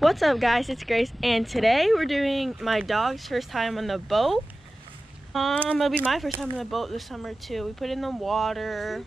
What's up guys, it's Grace and today we're doing my dog's first time on the boat. Um, it'll be my first time on the boat this summer too. We put in the water.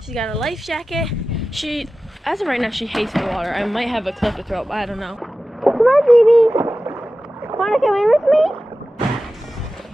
She's got a life jacket. She, as of right now, she hates the water. I might have a clip to throw up, I don't know. Come on, baby. Wanna come in with me?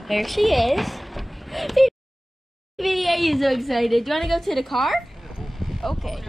There she is. Baby, are you so excited? Do you wanna go to the car? Okay.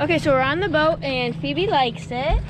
Okay, so we're on the boat and Phoebe likes it.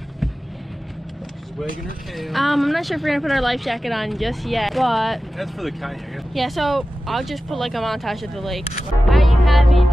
She's wagging her tail. Um, I'm not sure if we're gonna put our life jacket on just yet, but That's for the kayak. yeah, so I'll just put like a montage of the lake. Are you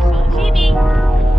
fun, Phoebe?